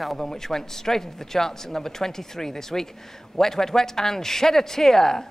album, which went straight into the charts at number 23 this week Wet, Wet, Wet, and Shed a Tear.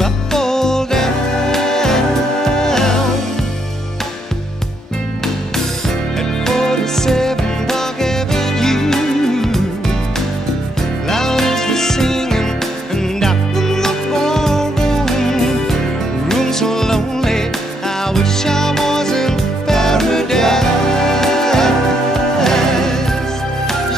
up for ah, oh.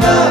love.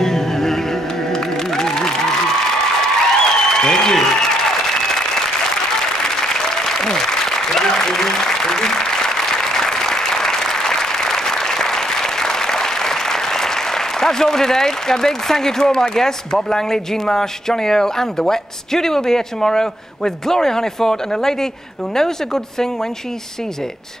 That's all for today. A big thank you to all my guests Bob Langley, Jean Marsh, Johnny Earl, and the Wets. Judy will be here tomorrow with Gloria Hunniford and a lady who knows a good thing when she sees it.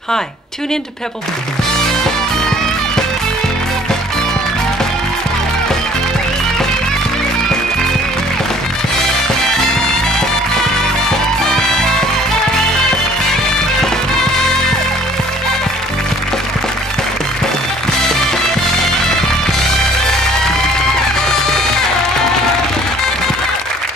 Hi, tune in to Pebble.